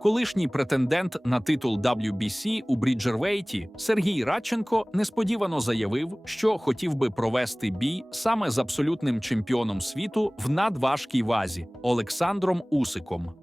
Колишній претендент на титул WBC у Бріджервейті Сергій Радченко несподівано заявив, що хотів би провести бій саме з абсолютним чемпіоном світу в надважкій вазі Олександром Усиком.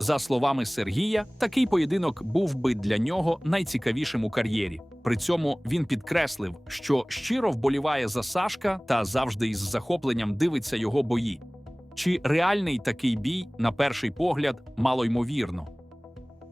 За словами Сергія, такий поєдинок був би для нього найцікавішим у кар'єрі. При цьому він підкреслив, що щиро вболіває за Сашка та завжди із захопленням дивиться його бої. Чи реальний такий бій, на перший погляд, малоймовірно?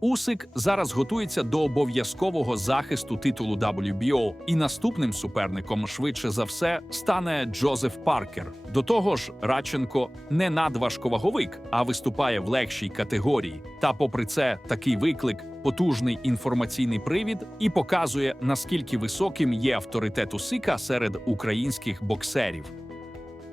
Усик зараз готується до обов'язкового захисту титулу WBO, і наступним суперником швидше за все стане Джозеф Паркер. До того ж, Радченко не надважковаговик, а виступає в легшій категорії. Та, попри це, такий виклик потужний інформаційний привід і показує наскільки високим є авторитет Усика серед українських боксерів.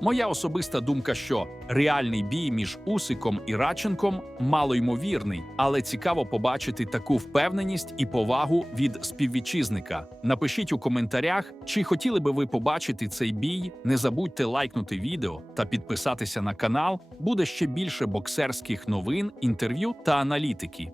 Моя особиста думка, що реальний бій між Усиком і Радченком малоймовірний, але цікаво побачити таку впевненість і повагу від співвітчизника. Напишіть у коментарях, чи хотіли би ви побачити цей бій. Не забудьте лайкнути відео та підписатися на канал. Буде ще більше боксерських новин, інтерв'ю та аналітики.